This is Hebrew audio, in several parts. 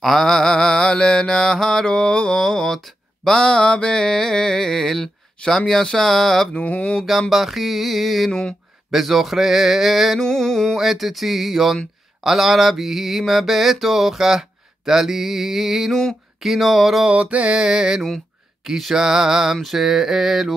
על נהרות בבל, שם ישבנו גם בכינו, בזוכרנו את ציון, על ערבים בתוכה, תלינו כינורותינו, כי שם שאלונו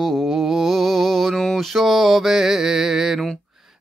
שובנו.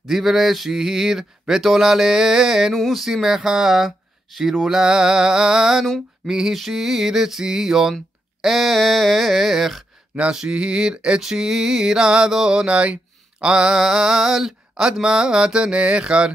דברי שיר ותוללנו שמחה, שירו לנו משיר ציון. איך נשיר את שיר אדוני על אדמת נכר,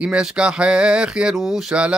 אם אשכחך ירושלים,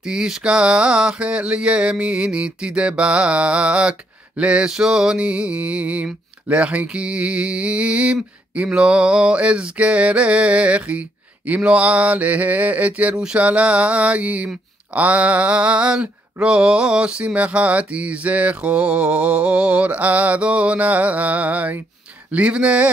תשכח אל ימיני תדבק לשוני לחיקים אם לא אזכרכי אם לא עלה את ירושלים על ראש שמחתי זכור אדוני. לבני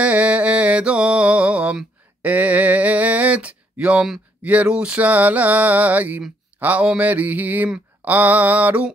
אדום את יום ירושלים האומרים ערו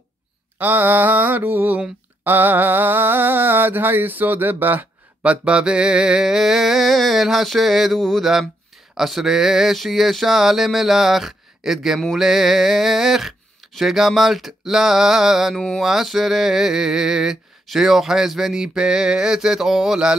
ערו עד היסוד בה בת בבל השדודה אשרי שישלם לך את גמולך שגמלת לנו אשרי שיוחז וניפץ את עוללייך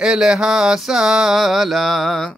אל הסלה